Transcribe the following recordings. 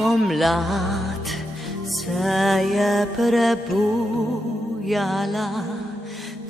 Pomlad se je prebujala,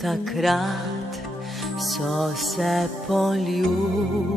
takrat so se poljubljale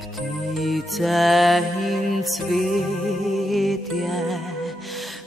ptice in cvetje,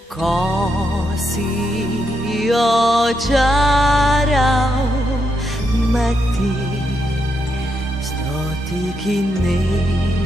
ko si očaral meti s dotiki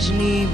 tužni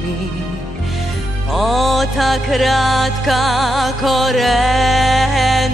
O Otak ratka korena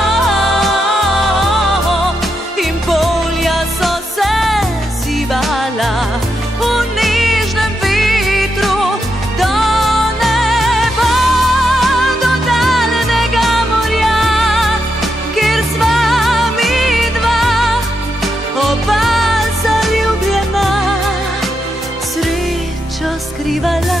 σκρίβαλα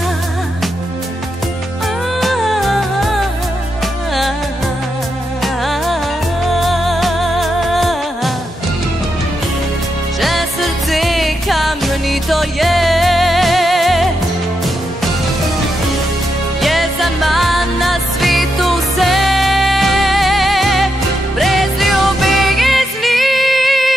Že srce kamnito je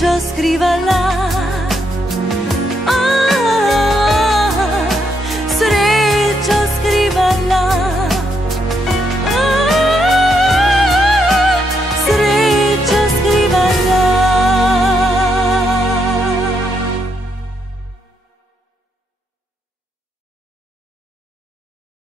Yo dicho escríbala